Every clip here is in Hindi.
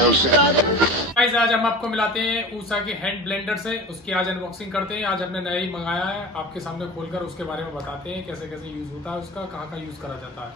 गाइस आज हम आपको मिलाते हैं ऊषा के हैंड ब्लेंडर से। उसकी आज अनबॉक्सिंग करते हैं। आज हमने नया ही मंगाया है। आपके सामने खोलकर उसके बारे में बताते हैं कैसे कैसे यूज़ होता है उसका, कहाँ कहाँ यूज़ करा जाता है।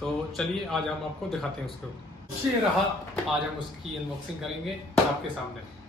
तो चलिए, आज हम आपको दिखाते हैं उसको। रहा, आज हम उसकी अनबॉक्सिंग करेंगे आपके सामने।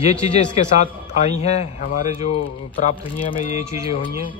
ये चीज़ें इसके साथ आई हैं, हमारे जो प्राप्त हुई हैं, हमें ये चीज़ें हुई हैं,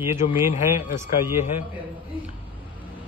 ये जो मेन है, इसका ये है,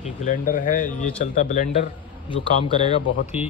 ये ब्लेंडर है, ये चलता ब्लेंडर जो काम करेगा बहुत ही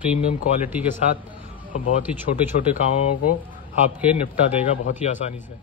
प्रीमियम क्वालिटी के साथ और बहुत ही छोटे छोटे कामों को आपके निपटा देगा बहुत ही आसानी से।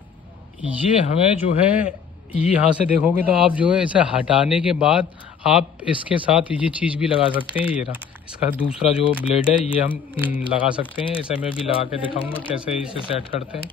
ये हमें जो है, ये यहाँ से देखोगे तो आप जो है इसे हटाने के बाद आप इसके साथ ये चीज़ भी लगा सकते हैं, ये रहा। इसका दूसरा जो ब्लेड है ये हम हम्म, लगा सकते हैं। इसे मैं भी लगा के दिखाऊँगा कैसे इसे सेट करते हैं।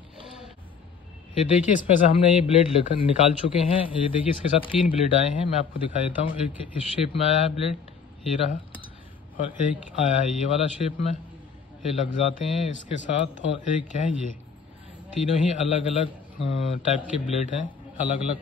ये देखिए इसमें से हमने ये ब्लेड निकाल चुके हैं। ये देखिए इसके साथ तीन ब्लेड आए हैं। मैं आपको दिखा देता हूँ। एक इस शेप में आया है ब्लेड ये रहा। और एक आया है ये वाला शेप में। ये लग जाते हैं इसके साथ। और एक है ये। तीनों ही अलग अलग टाइप के ब्लेड हैं। अलग अलग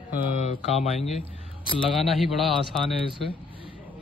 काम आएँगे। लगाना ही बड़ा आसान है इसे।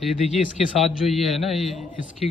ये देखिए, इसके साथ जो ये है ना, ये इसकी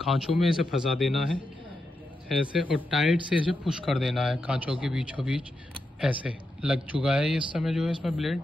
खांचों में इसे फंसा देना है। ऐसे और टाइट से इसे पुश कर देना है खांचों के बीचों बीच ऐसे लग चुका है इस समय जो है इसमें ब्लेड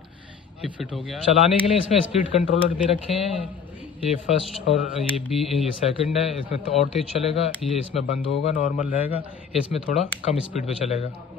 ये फिट हो गया। चलाने के लिए इसमें स्पीड कंट्रोलर दे रखे हैं। ये फ़र्स्ट और ये बी ये सेकंड है। इसमें तो और तेज चलेगा। ये इसमें बंद होगा नॉर्मल रहेगा। इसमें थोड़ा कम स्पीड पे चलेगा।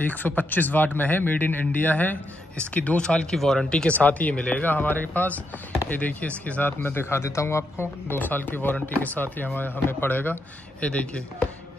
125 वाट में है, मेड इन इंडिया है। इसकी दो साल की वारंटी के साथ ही ये मिलेगा हमारे पास। ये देखिए, इसके साथ मैं दिखा देता हूँ आपको। दो साल की वारंटी के साथ ही हमें हमें पड़ेगा। ये देखिए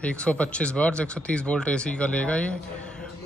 125 वाट 130 वोल्ट एसी का लेगा ये।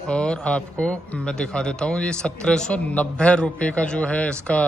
और आपको मैं दिखा देता हूँ, ये सत्रह सौ का जो है इसका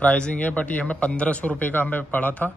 प्राइसिंग है, बट ये हमें पंद्रह सौ का हमें पड़ा था।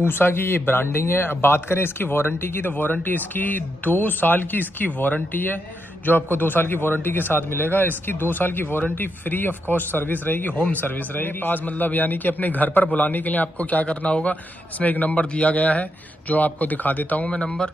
ऊषा की ये ब्रांडिंग है। अब बात करें इसकी वारंटी की तो वारंटी इसकी दो साल की इसकी वारंटी है। जो आपको दो साल की वारंटी के साथ मिलेगा, इसकी दो साल की warranty free of cost service रहेगी होम सर्विस रहेगी। पास मतलब यानी कि अपने घर पर बुलाने के लिए आपको क्या करना होगा, इसमें एक नंबर दिया गया है, जो आपको दिखा देता हूँ मैं नंबर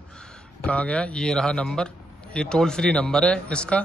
कहा गया, ये रहा नंबर ये टोल फ्री नंबर है इसका।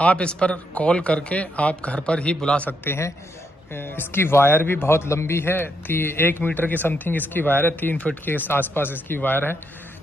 आप इस पर कॉल करके आप घर पर ही बुला सकते हैं। इसकी वायर भी बहुत लंबी है एक मीटर की समथिंग इसकी वायर है, तीन फीट के आसपास इसकी वायर है।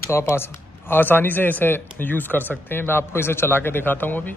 तो आप आसान आसानी से इसे यूज़ कर सकते हैं। मैं आपको इसे चला के दिखाता हूँ अभी।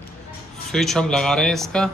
स्विच हम लगा रहे हैं इसका।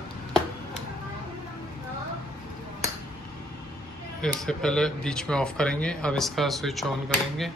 इससे पहले बीच में ऑफ़ करेंगे, अब इसका स्विच ऑन करेंगे।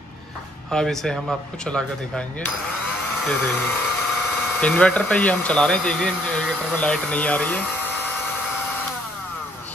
अब इसे हम आपको चला कर दिखाएँगे। ये देखिए। इन्वर्टर पे ही हम चला रहे हैं, देखिए, इन्वर्टर में लाइट नहीं आ रही है।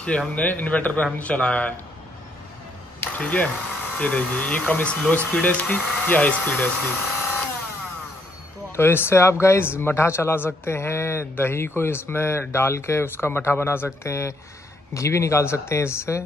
ये हमने इन्वर्टर पर हमने चलाया है। ठीक है? ये देखिए, ये कम इस लो स्पीड है इसकी, ये हाई स्पीड है इसकी। तो इससे आप गाइज़ मठा चला सकते हैं, दही को इसमें डाल के उसका मठा बना सकते हैं, घी भी निकाल सकते हैं इससे,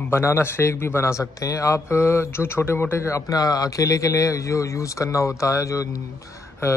बनाना शेक भी बना सकते हैं। आप जो छोटे मोटे अपना अकेले के लिए जो यूज़ करना होता है, जो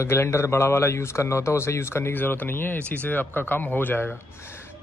ग्लेंडर बड़ा वाला यूज़ करना होता है, उसे यूज़ करने की ज़रूरत नहीं है, इसी से आपका काम हो जाएगा।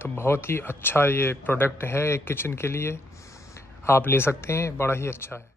तो बहुत ही अच्छा ये प्रोडक्ट है एक किचन के लिए। आप ले सकते हैं, बड़ा ही अच्छा है।